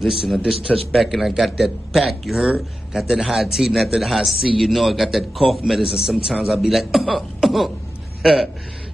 Listen, I just touched back and I got that pack, you heard? Got that high T, not that high C. You know, I got that cough medicine. Sometimes I'll be like,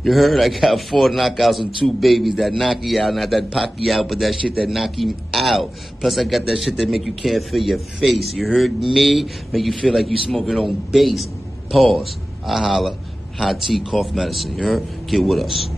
you heard? I got four knockouts and two babies that knock you out, not that pock you out, but that shit that knock you out. Plus, I got that shit that make you can't feel your face. You heard me? Make you feel like you smoking on base. Pause. I holla. High T cough medicine. You heard? Get with us.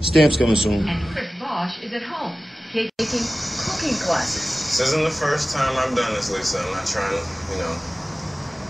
Stamps coming soon. And Chris Bosh is at home taking cooking classes. This isn't the first time I've done this, Lisa. I'm not trying to, you know,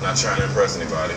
not trying to impress anybody.